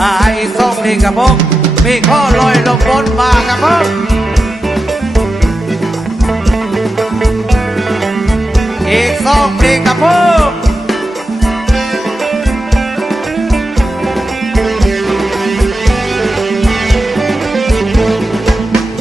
อ่าอีกสองเพลงครับผมมีข้อลอยลงบนมาครับผมอีกสองเพลงครับผม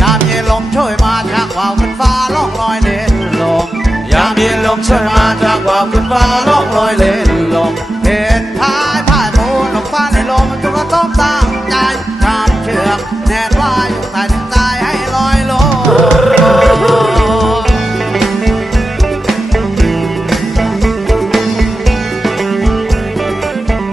ยามเย็นลมช่วยมาจากว่าวขึ้นฟ้าล่องลอยเด่นลมยามเย็นลมช่วยมาจากความขึ้นฟ้าล่องลอยเล่น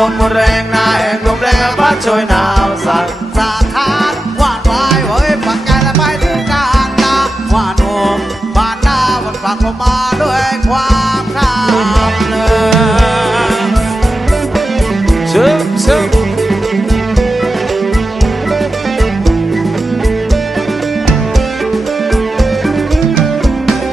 ลมบนแรงนาแองลมแรงพัดช่วยหนาวสั่นสาทานวาดไว้เฮ้ยฝักใจและไปถึงกางนาวาหนุ่มบ้านนาวันฝักลมมา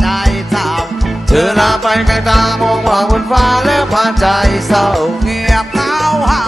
ใจเศร้าเธอลาไปไกลตามองว่าบนฟ้าแล้วพาใจเศร้าเงียบเงาห่าห้า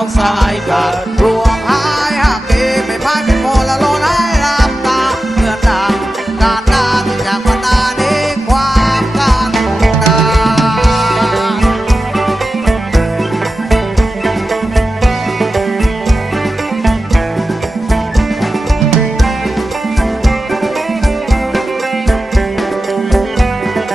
องสายขาดรู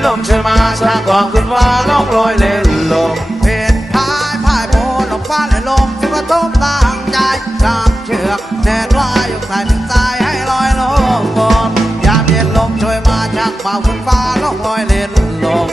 ยามเย็นลมช่วยมาช้างความขึ้นฟ้าล่องลอยเล่นลมเป็นพายพายโบนลมฟ้าเลยลมสุกระทบตั้งใจจามเชือกแน่นว่าอยู่ใส่ถึงใจให้ลอยลมบนยามเย็นลมช่วยมาจากควาขึ้นฟ้าล่องลอยเล่นลม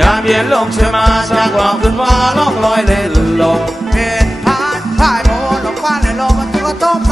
ยามเย็นลมช่วยมาช้างความขึ้นฟ้าล่องลอยเล่นลมเป็นพายพายโบนลมฟ้าเลยลมมันสุระทบตั้งใจจาม